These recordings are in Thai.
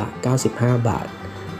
ละ 95 บาท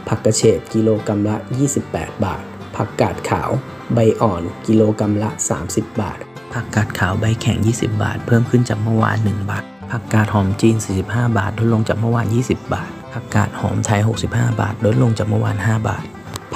ผักกระเฉดกิโลกรัมละ 28 บาท ผักกาดขาว ใบอ่อน กิโลกรัมละ 30 บาท ผักกาดขาวใบแข็ง 20 บาท เพิ่มขึ้นจากเมื่อวาน 1 บาท ผักกาดหอมจีน 45 บาท ลดลงจากเมื่อวาน 20 บาท ผักกาดหอมไทย 65 บาท ลดลงจากเมื่อวาน 5 บาท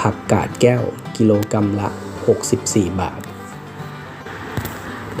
ผักกาดแก้ว กิโลกรัมละ 64 บาท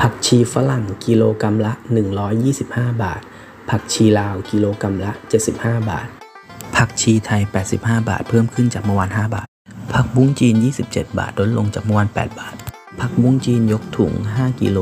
ผักชีฝรั่งกิโลกรัมละ 125 บาท ผักชีลาวกิโลกรัมละ 75 บาท ผักชีไทย 85 บาท เพิ่มขึ้นจากเมื่อวาน 5 บาท ผักบุ้งจีน 27 บาท ลดลงจากเมื่อวาน 8 บาท ผักบุ้งจีนยกถุง 5 กิโล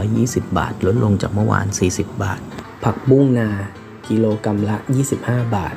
120 บาท ลดลงจากเมื่อวาน 40 บาท ผักบุ้งนา กิโลกรัมละ 25 บาท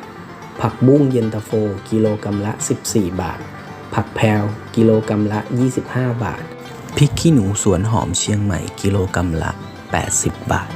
ผักบุ้งเย็นตาโฟ กิโลกรัมละ 14 บาท ผักแพรวกิโลกรัมละ 25 บาท พริกขี้หนูสวนหอมเชียงใหม่ กิโลกรัมละ 80 บาท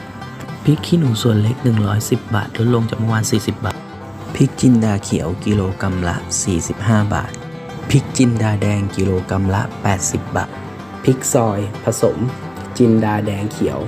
พริกขี้หนูส่วนเล็ก 110 บาท ลดลงจากเมื่อวาน 40 บาท พริกจินดาเขียวกิโลกรัมละ 45 บาท พริกจินดาแดงกิโลกรัมละ 80 บาท พริกซอยผสม จินดาแดงเขียว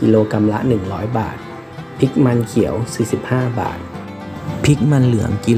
กิโลกรัมละ 100 บาท พริกมันเขียว 45 บาท พริกมันเหลืองกิโล